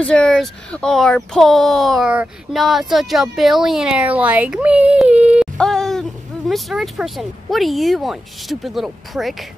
losers or poor, not such a billionaire like me. Uh, Mr. Rich Person, what do you want, stupid little prick?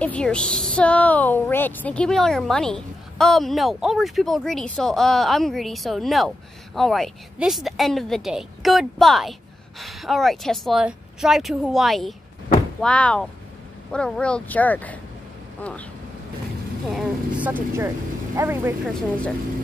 If you're so rich, then give me all your money. Um, no, all rich people are greedy, so, uh, I'm greedy, so no. All right, this is the end of the day. Goodbye. All right, Tesla, drive to Hawaii. Wow, what a real jerk. Ugh. And such a jerk. Every rich person is a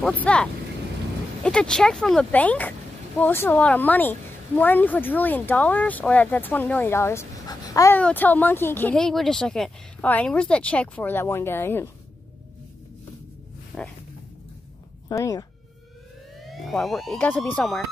What's that? It's a check from the bank? Well, this is a lot of money. One quadrillion dollars? Or that, that's one million dollars. I gotta go tell Monkey and Kid. Hey, wait a second. All right, where's that check for that one guy? Right. Right here. Well, it got to be somewhere.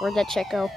Where'd that check go?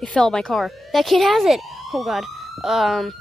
It fell my car. That kid has it! Oh god. Um.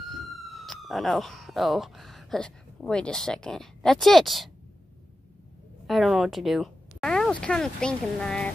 Oh no. Oh. Wait a second. That's it! I don't know what to do. I was kind of thinking that.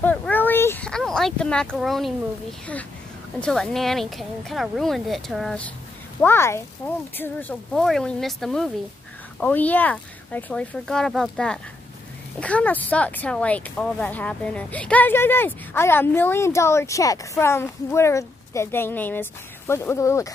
But really, I don't like the macaroni movie. Until that nanny came. Kind of ruined it to us. Why? Well, because we were so bored and we missed the movie. Oh yeah, I totally forgot about that. It kind of sucks how like all that happened. Guys, guys, guys! I got a million dollar check from whatever that dang name is. Look, look, look, look.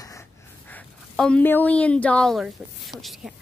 A million dollars. Switch the camera.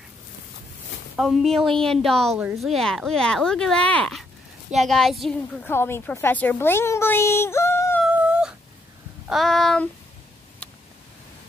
A million dollars. Look at that. Look at that. Look at that. Yeah, guys, you can call me Professor Bling Bling. Ooh. Um.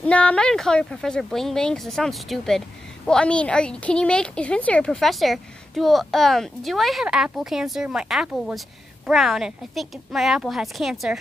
No, I'm not gonna call you Professor Bling Bling because it sounds stupid. Well, I mean, are can you make since you're a professor? Do um do I have apple cancer? My apple was brown, and I think my apple has cancer.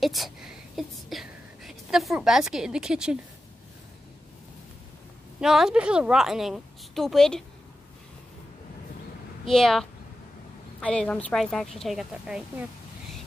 It's it's it's the fruit basket in the kitchen. No, that's because of rottening. Stupid. Yeah, it is. I'm surprised I actually got that right. Yeah.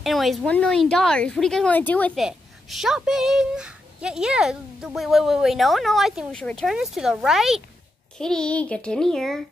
Anyways, one million dollars. What do you guys want to do with it? Shopping. Yeah, yeah. Wait, wait, wait, wait. No, no. I think we should return this to the right. Kitty, get in here.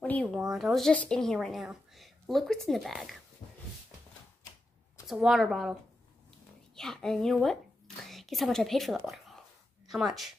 What do you want? I was just in here right now. Look what's in the bag. It's a water bottle. Yeah, and you know what? Guess how much I paid for that water bottle? How much?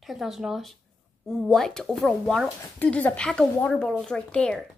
Ten thousand dollars. What? Over a water? Dude, there's a pack of water bottles right there.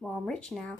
Well, I'm rich now.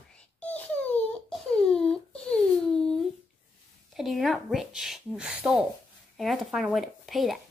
Teddy, you're not rich. You stole. And you have to find a way to pay that.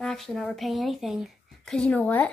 I'm actually not repaying anything. Because you know what?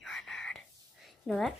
You're a nerd. You know that?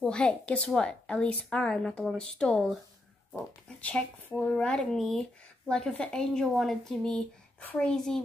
Well, hey, guess what? At least I'm not the one who stole. Well, check flew right at me like if an angel wanted to be crazy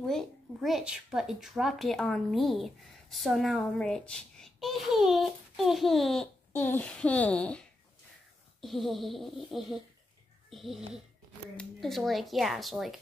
rich, but it dropped it on me. So now I'm rich. so like yeah, so like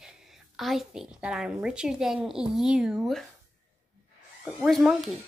I think that I'm richer than you. But where's Monkey?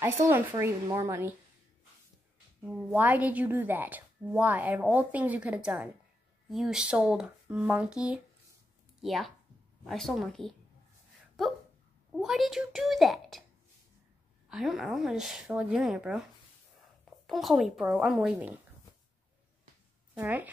I sold him for even more money. Why did you do that? Why? Out of all things you could have done, you sold Monkey. Yeah, I sold Monkey. But why did you do that? I don't know. I just feel like doing it, bro. Don't call me bro. I'm leaving. Alright?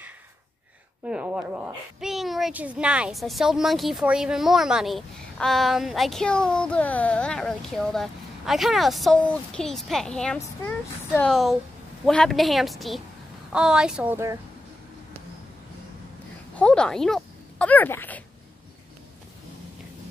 We're gonna water ball off. Being rich is nice. I sold Monkey for even more money. Um, I killed, uh, not really killed, uh, I kind of sold Kitty's pet hamster. So, what happened to Hamsty? Oh, I sold her. Hold on, you know, I'll be right back.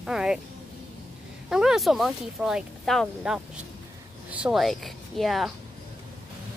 Alright. I'm gonna sell Monkey for like a thousand dollars. So like, yeah.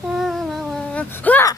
Ah!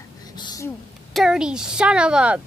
You dirty son of a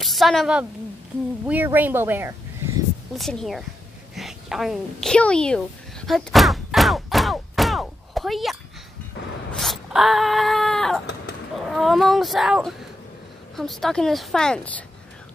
son of a weird rainbow bear. Listen here. I'm gonna kill you. Ow, ow, ow, ow. Hiya. Ah! I'm almost out. I'm stuck in this fence.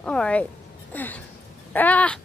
Alright. Ah!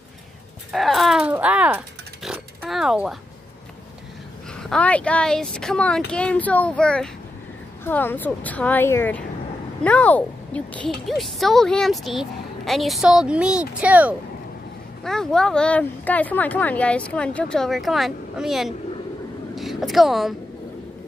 Ow, ah! Ow. Alright, guys, come on, game's over. Oh, I'm so tired. No, you you sold Hamsty, and you sold me too. Uh, well, uh, guys, come on, come on, guys, come on, joke's over. Come on, let me in. Let's go home.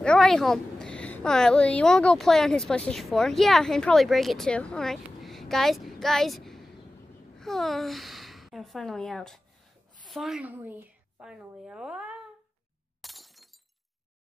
We're already home. Alright, well, you want to go play on his PlayStation 4? Yeah, and probably break it too. Alright, guys, guys. I'm finally out. Finally. Finally out.